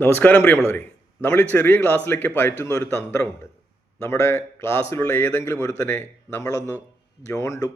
നമസ്കാരം പ്രിയമുള്ളവരെ. നമ്മൾ ഈ ചെറിയ ക്ലാസ്സിലേക്ക് പയറ്റുന്ന ഒരു തന്ത്രമുണ്ട്. നമ്മുടെ ക്ലാസ്സിലുള്ള ഏതെങ്കിലും ഒരുത്തനെ നമ്മളൊന്ന് ഞോണ്ടും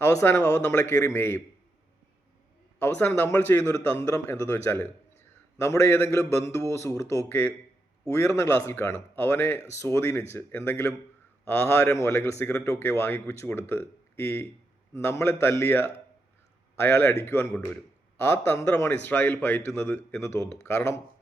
അവസാനം അവൻ നമ്മളെ കയറി മേയും. അവസാനം നമ്മൾ ചെയ്യുന്ന ഒരു തന്ത്രം എന്തെന്ന് വെച്ചാൽ നമ്മുടെ ഏതെങ്കിലും ബന്ധുവോ സുഹൃത്തോ ഒക്കെ ഉയർന്ന ക്ലാസ്സിൽ കാണും. അവനെ സ്വാധീനിച്ച് എന്തെങ്കിലും ആഹാരമോ അല്ലെങ്കിൽ സിഗരറ്റോ ഒക്കെ വാങ്ങിക്കുച്ചു കൊടുത്ത് ഈ നമ്മളെ തല്ലിയ അയാളെ അടിക്കുവാൻ കൊണ്ടുവരും. ആ തന്ത്രമാണ് ഇസ്രായേൽ പയറ്റുന്നത് എന്ന് തോന്നും. കാരണം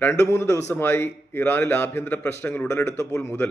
രണ്ട് മൂന്ന് ദിവസമായി ഇറാനിൽ ആഭ്യന്തര പ്രശ്നങ്ങൾ ഉടലെടുത്തപ്പോൾ മുതൽ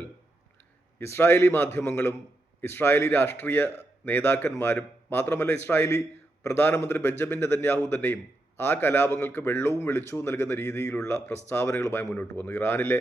ഇസ്രായേലി മാധ്യമങ്ങളും ഇസ്രായേലി രാഷ്ട്രീയ നേതാക്കന്മാരും മാത്രമല്ല ഇസ്രായേലി പ്രധാനമന്ത്രി ബെഞ്ചമിൻ നെതന്യാഹു തന്നെയും ആ കലാപങ്ങൾക്ക് വെള്ളവും വെളിച്ചവും നൽകുന്ന രീതിയിലുള്ള പ്രസ്താവനകളുമായി മുന്നോട്ട് വന്നു ഇറാനിലെ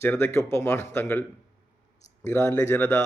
ജനതയ്ക്കൊപ്പമാണ് തങ്ങൾ ഇറാനിലെ ജനത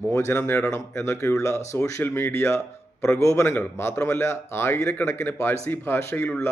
മോചനം നേടണം എന്നൊക്കെയുള്ള സോഷ്യൽ മീഡിയ പ്രകോപനങ്ങൾ മാത്രമല്ല ആയിരക്കണക്കിന് പാഴ്സി ഭാഷയിലുള്ള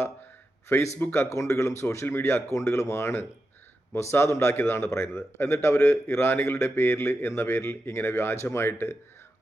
ഫേസ്ബുക്ക് അക്കൗണ്ടുകളും സോഷ്യൽ മീഡിയ അക്കൗണ്ടുകളുമാണ് മൊസാദ് ഉണ്ടാക്കിയതാണ് പറയുന്നത്. എന്നിട്ട് അവർ ഇറാനികളുടെ പേരിൽ എന്ന പേരിൽ ഇങ്ങനെ വ്യാജമായിട്ട്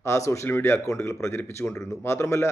ആ സോഷ്യൽ മീഡിയ അക്കൗണ്ടുകൾ പ്രചരിപ്പിച്ചുകൊണ്ടിരുന്നു. മാത്രമല്ല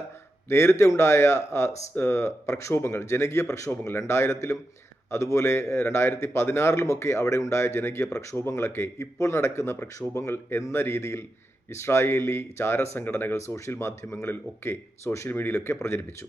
നേരത്തെ ഉണ്ടായ പ്രക്ഷോഭങ്ങൾ ജനകീയ പ്രക്ഷോഭങ്ങൾ രണ്ടായിരത്തിലും അതുപോലെ രണ്ടായിരത്തി പതിനാറിലുമൊക്കെ അവിടെ ഉണ്ടായ ജനകീയ പ്രക്ഷോഭങ്ങളൊക്കെ ഇപ്പോൾ നടക്കുന്ന പ്രക്ഷോഭങ്ങൾ എന്ന രീതിയിൽ ഇസ്രായേലി ചാരസംഘടനകൾ സോഷ്യൽ മാധ്യമങ്ങളിൽ ഒക്കെ സോഷ്യൽ മീഡിയയിലൊക്കെ പ്രചരിപ്പിച്ചു.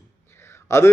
അത്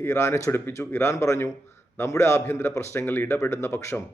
ഇറാനെ ചൊടിപ്പിച്ചു. ഇറാൻ പറഞ്ഞു നമ്മുടെ ആഭ്യന്തര പ്രശ്നങ്ങളിൽ ഇടപെടുന്ന പക്ഷം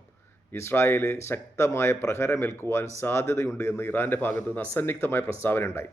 ഇസ്രായേൽ ശക്തമായ പ്രഹരമേൽക്കുവാൻ സാധ്യതയുണ്ട് എന്ന് ഇറാന്റെ ഭാഗത്ത് നിന്ന് അസന്നിഗ്ധമായ പ്രസ്താവന ഉണ്ടായി.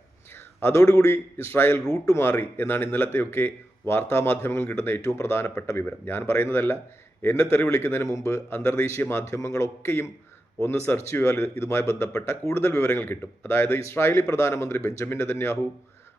അതോടുകൂടി ഇസ്രായേൽ റൂട്ട് മാറി എന്നാണ് ഇന്നലത്തെയൊക്കെ വാർത്താമാധ്യമങ്ങളിൽ കിട്ടുന്ന ഏറ്റവും പ്രധാനപ്പെട്ട വിവരം. ഞാൻ പറയുന്നതല്ല എന്നെ തെറി വിളിക്കുന്നതിന് മുമ്പ് അന്തർദേശീയ മാധ്യമങ്ങളൊക്കെയും ഒന്ന് സെർച്ച് ചെയ്യാൽ ഇതുമായി ബന്ധപ്പെട്ട കൂടുതൽ വിവരങ്ങൾ കിട്ടും. അതായത് ഇസ്രായേലി പ്രധാനമന്ത്രി Benjamin Netanyahu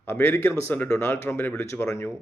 American president Donald ട്രംപിനെ വിളിച്ചു പറഞ്ഞു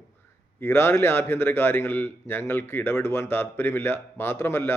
ഇറാനിലെ ആഭ്യന്തര കാര്യങ്ങളിൽ ഞങ്ങൾക്ക് ഇടപെടുവാൻ താല്പര്യമില്ല മാത്രമല്ല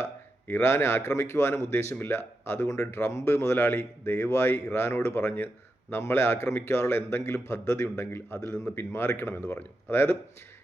ഇറാനെ ആക്രമിക്കുവാനും ഉദ്ദേശമില്ല. അതുകൊണ്ട് ട്രംപ് മുതലാളി ദയവായി ഇറാനോട് പറഞ്ഞ് നമ്മളെ ആക്രമിക്കാനുള്ള എന്തെങ്കിലും പദ്ധതി ഉണ്ടെങ്കിൽ അതിൽ നിന്ന് പിന്മാറിക്കണമെന്ന് പറഞ്ഞു. അതായത്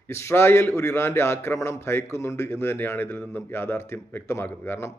ഇസ്രായേൽ ഒരു ഇറാന്റെ ആക്രമണം ഭയക്കുന്നുണ്ട് എന്ന് തന്നെയാണ് ഇതിൽ നിന്നും യാഥാർത്ഥ്യം വ്യക്തമാകുന്നത്. കാരണം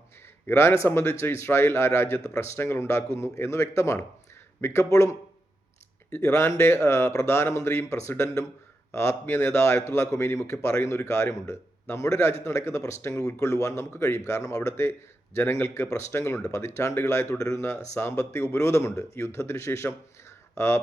ഇറാനെ സംബന്ധിച്ച് ഇസ്രായേൽ ആ രാജ്യത്ത് പ്രശ്നങ്ങൾ ഉണ്ടാക്കുന്നു എന്ന് വ്യക്തമാണ്. മിക്കപ്പോഴും ഇറാന്റെ പ്രധാനമന്ത്രിയും പ്രസിഡന്റും ആത്മീയ നേതാവ് അയത്തുള്ള കൊമേനിയും ഒക്കെ പറയുന്ന ഒരു കാര്യമുണ്ട്. നമ്മുടെ രാജ്യത്ത് നടക്കുന്ന പ്രശ്നങ്ങൾ ഉൾക്കൊള്ളുവാൻ നമുക്ക് കഴിയും. കാരണം അവിടുത്തെ ജനങ്ങൾക്ക് പ്രശ്നങ്ങളുണ്ട്. പതിറ്റാണ്ടുകളായി തുടരുന്ന സാമ്പത്തിക ഉപരോധമുണ്ട്. യുദ്ധത്തിന് ശേഷം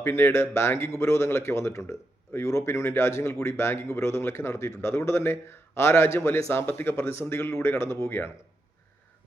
പിന്നീട് ബാങ്കിങ് ഉപരോധങ്ങളൊക്കെ വന്നിട്ടുണ്ട്. യൂറോപ്യൻ യൂണിയൻ രാജ്യങ്ങൾ കൂടി ബാങ്കിങ് ഉപരോധങ്ങളൊക്കെ നടത്തിയിട്ടുണ്ട്. അതുകൊണ്ട് തന്നെ ആ രാജ്യം വലിയ സാമ്പത്തിക പ്രതിസന്ധികളിലൂടെ കടന്നു പോവുകയാണ്.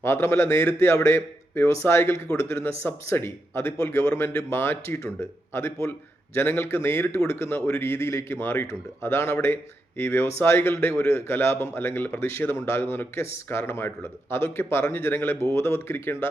മാത്രമല്ല നേരത്തെ അവിടെ വ്യവസായികൾക്ക് കൊടുത്തിരുന്ന സബ്സിഡി അതിപ്പോൾ ഗവൺമെന്റ് മാറ്റിയിട്ടുണ്ട്. അതിപ്പോൾ ജനങ്ങൾക്ക് നേരിട്ട് കൊടുക്കുന്ന ഒരു രീതിയിലേക്ക് മാറിയിട്ടുണ്ട്. അതാണ് അവിടെ ഈ വ്യവസായികളുടെ ഒരു കലാപം അല്ലെങ്കിൽ പ്രതിഷേധം ഉണ്ടാകുന്നതിനൊക്കെ കാരണമായിട്ടുള്ളത്. അതൊക്കെ പറഞ്ഞ് ജനങ്ങളെ ബോധവത്കരിക്കേണ്ട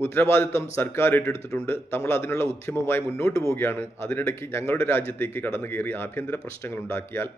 ഉത്തരവാദിത്തം സർക്കാർ ഏറ്റെടുത്തിട്ടുണ്ട്. നമ്മൾ അതിനുള്ള ഉദ്യമവുമായി മുന്നോട്ട് പോവുകയാണ്. അതിനിടയ്ക്ക് ഞങ്ങളുടെ രാജ്യത്തേക്ക് കടന്നു കയറി ആഭ്യന്തര പ്രശ്നങ്ങൾ ഉണ്ടാക്കിയാൽ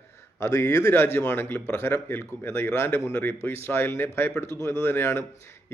അത് ഏത് രാജ്യമാണെങ്കിലും പ്രഹരം ഏൽക്കും എന്ന ഇറാന്റെ മുന്നറിയിപ്പ് ഇസ്രായേലിനെ ഭയപ്പെടുത്തുന്നു എന്ന് തന്നെയാണ്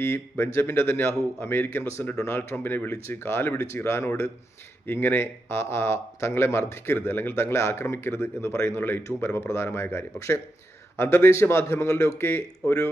ഈ Benjamin Netanyahu American president Donald ട്രംപിനെ വിളിച്ച് കാൽ പിടിച്ച് ഇറാനോട് ഇങ്ങനെ തങ്ങളെ മർദ്ദിക്കരുത് അല്ലെങ്കിൽ തങ്ങളെ ആക്രമിക്കരുത് എന്ന് പറയുന്നുള്ള ഏറ്റവും പരമപ്രധാനമായ കാര്യം. പക്ഷേ അന്തർദേശീയ മാധ്യമങ്ങളുടെ ഒക്കെ ഒരു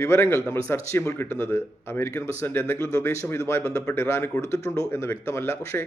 വിവരങ്ങൾ നമ്മൾ സെർച്ച് ചെയ്യുമ്പോൾ കിട്ടുന്നത് അമേരിക്കൻ പ്രസിഡന്റ് എന്തെങ്കിലും നിർദ്ദേശം ഇതുമായി ബന്ധപ്പെട്ട് ഇറാന് കൊടുത്തിട്ടുണ്ടോ എന്ന് വ്യക്തമല്ല. പക്ഷേ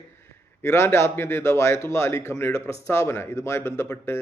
ഇറാന്റെ ആത്മീയ നേതാവ് അയത്തുള്ള അലി ഖംനയുടെ പ്രസ്താവന ഇതുമായി ബന്ധപ്പെട്ട്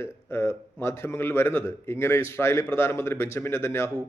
മാധ്യമങ്ങളിൽ വരുന്നത്. ഇങ്ങനെ ഇസ്രായേലി പ്രധാനമന്ത്രി ബെഞ്ചമിൻ നെതന്യാഹു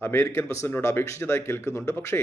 അമേരിക്കൻ പ്രസിഡന്റിനോട് അപേക്ഷിച്ചതായി കേൾക്കുന്നുണ്ട്. പക്ഷേ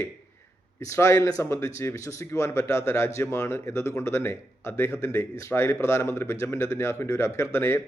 ഇസ്രായേലിനെ സംബന്ധിച്ച് വിശ്വസിക്കുവാൻ പറ്റാത്ത രാജ്യമാണ് എന്നതുകൊണ്ട് തന്നെ അദ്ദേഹത്തിന്റെ ഇസ്രായേലി പ്രധാനമന്ത്രി ബെഞ്ചമിൻ നെതന്യാഹുവിന്റെ ഒരു അഭ്യർത്ഥനയെ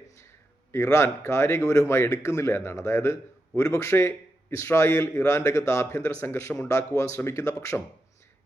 ഇറാൻ കാര്യഗൗരവമായി എടുക്കുന്നില്ല എന്നാണ്. അതായത് ഒരുപക്ഷെ ഇസ്രായേൽ ഇറാന്റെ അകത്ത് ആഭ്യന്തര സംഘർഷം ഉണ്ടാക്കുവാൻ ശ്രമിക്കുന്ന പക്ഷം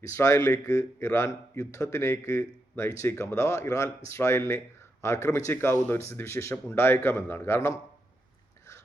ഇസ്രായേലിലേക്ക് ഇറാൻ യുദ്ധത്തിലേക്ക് നയിച്ചേക്കാം. അഥവാ ഇറാൻ ഇസ്രായേലിനെ ആക്രമിച്ചേക്കാവുന്ന ഒരു സ്ഥിതിവിശേഷം ഉണ്ടായേക്കാമെന്നാണ്. കാരണം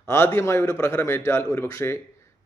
ആദ്യമായി ഒരു പ്രഹരമേറ്റാൽ ഒരുപക്ഷെ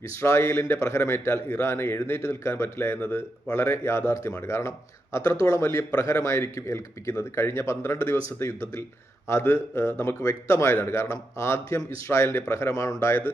ഇസ്രായേലിന്റെ പ്രഹരമേറ്റാൽ ഇറാന് എഴുന്നേറ്റ് നിൽക്കാൻ പറ്റില്ല എന്നത് വളരെ യാഥാർത്ഥ്യമാണ്. കാരണം അത്രത്തോളം വലിയ പ്രഹരമായിരിക്കും ഏൽപ്പിക്കുന്നത്. കഴിഞ്ഞ പന്ത്രണ്ട് ദിവസത്തെ യുദ്ധത്തിൽ അത് നമുക്ക് വ്യക്തമായതാണ്. കാരണം ആദ്യം ഇസ്രായേലിന്റെ പ്രഹരമാണ് ഉണ്ടായത്.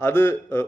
അത്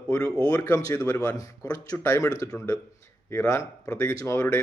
ഒരു ഓവർകം ചെയ്തു വരുവാൻ കുറച്ചു ടൈം എടുത്തിട്ടുണ്ട് ഇറാൻ പ്രത്യേകിച്ചും അവരുടെ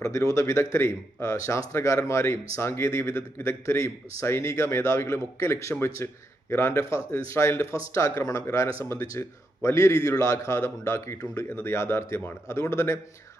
പ്രതിരോധ വിദഗ്ധരെയും ശാസ്ത്രകാരന്മാരെയും സാങ്കേതിക വിദഗ് വിദഗ്ധരെയും സൈനിക മേധാവികളെയും ഒക്കെ ലക്ഷ്യം വെച്ച് ഇറാന്റെ ഇസ്രായേലിന്റെ ഫസ്റ്റ് ആക്രമണം ഇറാനെ സംബന്ധിച്ച് വലിയ രീതിയിലുള്ള ആഘാതം ഉണ്ടാക്കിയിട്ടുണ്ട് എന്നത് യാഥാർത്ഥ്യമാണ്. അതുകൊണ്ട് തന്നെ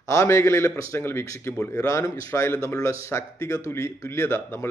ആ മേഖലയിലെ പ്രശ്നങ്ങൾ വീക്ഷിക്കുമ്പോൾ ഇറാനും ഇസ്രായേലും തമ്മിലുള്ള ശാക്തിക തുലി തുല്യത നമ്മൾ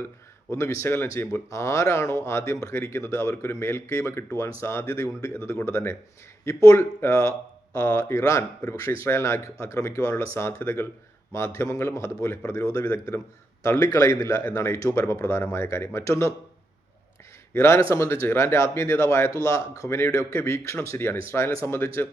ഒന്ന് വിശകലനം ചെയ്യുമ്പോൾ ആരാണോ ആദ്യം പ്രഹരിക്കുന്നത് അവർക്കൊരു മേൽക്കൈമ കിട്ടുവാൻ സാധ്യതയുണ്ട് എന്നതുകൊണ്ട് തന്നെ ഇപ്പോൾ ഇറാൻ ഒരുപക്ഷെ ഇസ്രായേലിനെ ആക്ര- ആക്രമിക്കുവാനുള്ള സാധ്യതകൾ മാധ്യമങ്ങളും അതുപോലെ പ്രതിരോധ വിദഗ്ധരും തള്ളിക്കളയുന്നില്ല എന്നാണ് ഏറ്റവും പരമപ്രധാനമായ കാര്യം. മറ്റൊന്ന് ഇറാനെ സംബന്ധിച്ച് ഇറാന്റെ ആത്മീയ നേതാവ് അയത്തുള്ള ഖൊമനയുടെ ഒക്കെ വീക്ഷണം ശരിയാണ്. ഇസ്രായേലിനെ സംബന്ധിച്ച്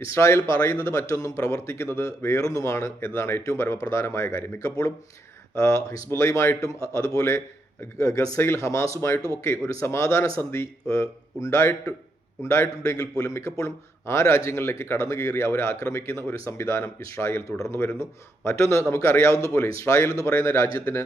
ഇസ്രായേൽ പറയുന്നത് മറ്റൊന്നും പ്രവർത്തിക്കുന്നത് വേറൊന്നുമാണ് എന്നതാണ് ഏറ്റവും പരമപ്രധാനമായ കാര്യം. മിക്കപ്പോഴും ഹിസ്ബുള്ളയുമായിട്ടും അതുപോലെ ഗസയിൽ ഹമാസുമായിട്ടും ഒക്കെ ഒരു സമാധാന സന്ധി ഉണ്ടായിട്ട് ഉണ്ടായിട്ടുണ്ടെങ്കിൽ പോലും മിക്കപ്പോഴും ആ രാജ്യങ്ങളിലേക്ക് കടന്നു കയറി അവരെ ആക്രമിക്കുന്ന ഒരു സംവിധാനം ഇസ്രായേൽ തുടർന്നു വരുന്നു. മറ്റൊന്ന് നമുക്കറിയാവുന്നതുപോലെ ഇസ്രായേൽ എന്ന് പറയുന്ന രാജ്യത്തിന്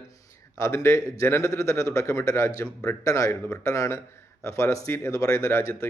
അതിന്റെ ജനനത്തിന് തന്നെ തുടക്കമിട്ട രാജ്യം ബ്രിട്ടനായിരുന്നു ബ്രിട്ടനാണ് ഫലസ്തീൻ എന്ന് പറയുന്ന രാജ്യത്ത്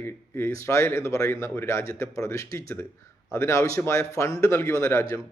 ഇസ്രായേൽ എന്ന് പറയുന്ന ഒരു രാജ്യത്തെ പ്രതിഷ്ഠിച്ചത്. അതിനാവശ്യമായ ഫണ്ട് നൽകി വന്ന രാജ്യം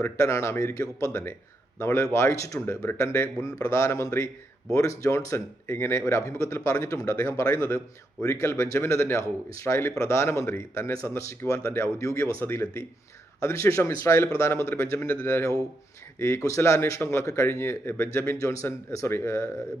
ബ്രിട്ടനാണ് അമേരിക്കക്കൊപ്പം തന്നെ. നമ്മൾ വായിച്ചിട്ടുണ്ട് ബ്രിട്ടന്റെ മുൻ പ്രധാനമന്ത്രി ബോറിസ് ജോൺസൺ ഇങ്ങനെ ഒരു അഭിമുഖത്തിൽ പറഞ്ഞിട്ടുമുണ്ട്. അദ്ദേഹം പറയുന്നത് ഒരിക്കൽ ബെഞ്ചമിൻ നെതന്യാഹു ഇസ്രായേലി പ്രധാനമന്ത്രി തന്നെ സന്ദർശിക്കുവാൻ തന്റെ ഔദ്യോഗിക വസതിയിലെത്തി. അതിനുശേഷം ഇസ്രായേൽ പ്രധാനമന്ത്രി ബെഞ്ചമിൻ നെതന്യാഹു ഈ കുശലാന്വേഷണങ്ങളൊക്കെ കഴിഞ്ഞ് ബെഞ്ചമിൻ ജോൺസൺ സോറി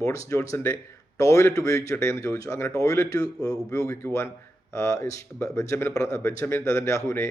ബോറിസ് ജോൺസന്റെ ടോയ്ലറ്റ് ഉപയോഗിച്ചിട്ടെ എന്ന് ചോദിച്ചു. അങ്ങനെ ടോയ്ലറ്റ് ഉപയോഗിക്കുവാൻ ബെഞ്ചമിൻ ബെഞ്ചമിൻ നെതന്യാഹുവിനെ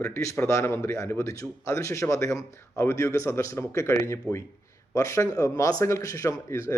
ബ്രിട്ടീഷ് പ്രധാനമന്ത്രി അനുവദിച്ചു. അതിനുശേഷം അദ്ദേഹം ഔദ്യോഗിക സന്ദർശനമൊക്കെ കഴിഞ്ഞ് പോയി. വർഷം മാസങ്ങൾക്ക് ശേഷം ഇസ്-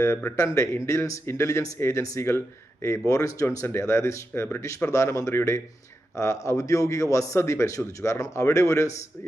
ഇന്റലിജൻസ് ഇന്റലിജൻസ് ഏജൻസികൾ ഈ ബോറിസ് ജോൺസന്റെ അതായത് ബ്രിട്ടീഷ് പ്രധാനമന്ത്രിയുടെ ഔദ്യോഗിക വസതി പരിശോധിച്ചു. കാരണം അവിടെ ഒരു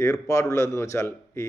ഏർപ്പാടുള്ളതെന്ന് വെച്ചാൽ ഈ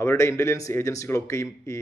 അവരുടെ ഇന്റലിജൻസ് ഏജൻസികളൊക്കെയും ഈ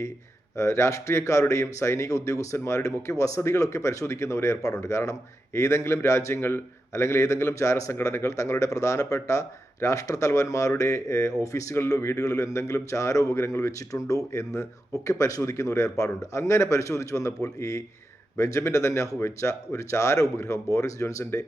രാഷ്ട്രീയക്കാരുടെയും സൈനിക ഉദ്യോഗസ്ഥന്മാരുടെയും ഒക്കെ വസതികളൊക്കെ പരിശോധിക്കുന്ന ഒരു ഏർപ്പാടുണ്ട്. കാരണം ഏതെങ്കിലും രാജ്യങ്ങൾ അല്ലെങ്കിൽ ഏതെങ്കിലും ചാരസംഘടനകൾ തങ്ങളുടെ പ്രധാനപ്പെട്ട രാഷ്ട്രത്തലവന്മാരുടെ ഓഫീസുകളിലോ വീടുകളിലോ എന്തെങ്കിലും ചാര ഉപഗ്രഹങ്ങൾ വെച്ചിട്ടുണ്ടോ എന്ന് ഒക്കെ പരിശോധിക്കുന്ന ഒരു ഏർപ്പാടുണ്ട്. അങ്ങനെ പരിശോധിച്ചു വന്നപ്പോൾ ഈ ബെഞ്ചമിൻ നെതന്യാഹു വെച്ച ഒരു ചാര ഉപഗ്രഹം ബോറിസ് ജോൺസന്റെ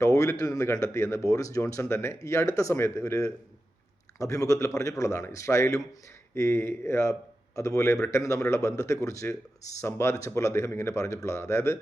ടോയ്ലറ്റിൽ നിന്ന് കണ്ടെത്തിയെന്ന് ബോറിസ് ജോൺസൺ തന്നെ ഈ അടുത്ത സമയത്ത് ഒരു അഭിമുഖത്തിൽ പറഞ്ഞിട്ടുള്ളതാണ്. ഇസ്രായേലും ഈ അതുപോലെ ബ്രിട്ടനും തമ്മിലുള്ള ബന്ധത്തെക്കുറിച്ച് സമ്പാദിച്ചപ്പോൾ അദ്ദേഹം ഇങ്ങനെ പറഞ്ഞിട്ടുള്ളതാണ്. അതായത്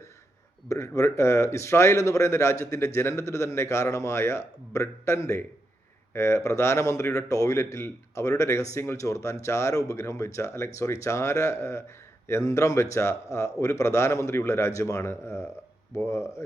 ഇസ്രായേൽ എന്ന് പറയുന്ന രാജ്യത്തിന്റെ ജനനത്തിന് തന്നെ കാരണമായ ബ്രിട്ടന്റെ പ്രധാനമന്ത്രിയുടെ ടോയ്ലറ്റിൽ അവരുടെ രഹസ്യങ്ങൾ ചോർത്താൻ ചാര ഉപഗ്രഹം വെച്ച അല്ലെങ്കിൽ സോറി ചാര യന്ത്രം വെച്ച ഒരു പ്രധാനമന്ത്രിയുള്ള രാജ്യമാണ്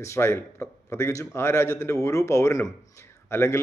ഇസ്രായേൽ. പ്ര- പ്രത്യേകിച്ചും ആ രാജ്യത്തിന്റെ ഓരോ പൗരനും അല്ലെങ്കിൽ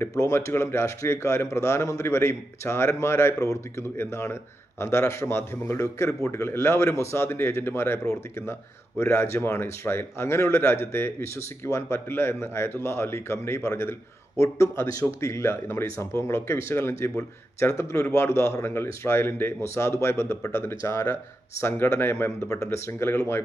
ഡിപ്ലോമാറ്റുകളും രാഷ്ട്രീയക്കാരും പ്രധാനമന്ത്രി വരെയും ചാരന്മാരായി പ്രവർത്തിക്കുന്നു എന്നാണ് അന്താരാഷ്ട്ര മാധ്യമങ്ങളുടെ ഒക്കെ റിപ്പോർട്ടുകൾ. എല്ലാവരും മൊസാദിന്റെ ഏജന്റുമാരായി പ്രവർത്തിക്കുന്ന ഒരു രാജ്യമാണ് ഇസ്രായേൽ. അങ്ങനെയുള്ള രാജ്യത്തെ വിശ്വസിക്കുവാൻ പറ്റില്ല എന്ന് അയത്തുള്ള അലി കംനൈ പറഞ്ഞതിൽ ഒട്ടും അതിശോക്തി ഇല്ല നമ്മൾ ഈ സംഭവങ്ങളൊക്കെ വിശകലനം ചെയ്യുമ്പോൾ ചരിത്രത്തിൽ ഒരുപാട് ഉദാഹരണങ്ങൾ. ഇസ്രായേലിന്റെ മൊസാദുമായി ബന്ധപ്പെട്ട അതിന്റെ ചാര സംഘടനയുമായി ബന്ധപ്പെട്ട അതിന്റെ ശൃംഖലകളുമായി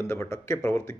ബന്ധപ്പെട്ടൊക്കെ പ്രവർത്തി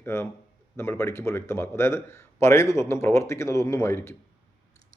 നമ്മൾ പഠിക്കുമ്പോൾ വ്യക്തമാകും അതായത് പറയുന്നതൊന്നും പ്രവർത്തിക്കുന്നതൊന്നുമായിരിക്കും.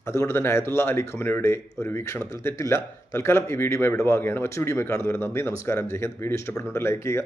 അതുകൊണ്ട് തന്നെ അയത്തുള്ള അലി ഖമനയുടെ ഒരു വീക്ഷണത്തിൽ തെറ്റില്ല. തൽക്കാലം ഈ വീഡിയോയുമായി വിടവാകുകയാണ് മറ്റു വീഡിയോയിൽ കാണുന്നവരെ നന്ദി. നമസ്കാരം. ജയ്ഹിന്ദ് വീഡിയോ ഇഷ്ടപ്പെടുന്നുണ്ട് ലൈക്ക് ചെയ്യുക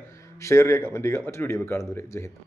ഷെയർ ചെയ്യുക കമന്റ് ചെയ്യുക. മറ്റു വീഡിയോയിൽ കാണുന്നവരെ ജയഹിന്ദ്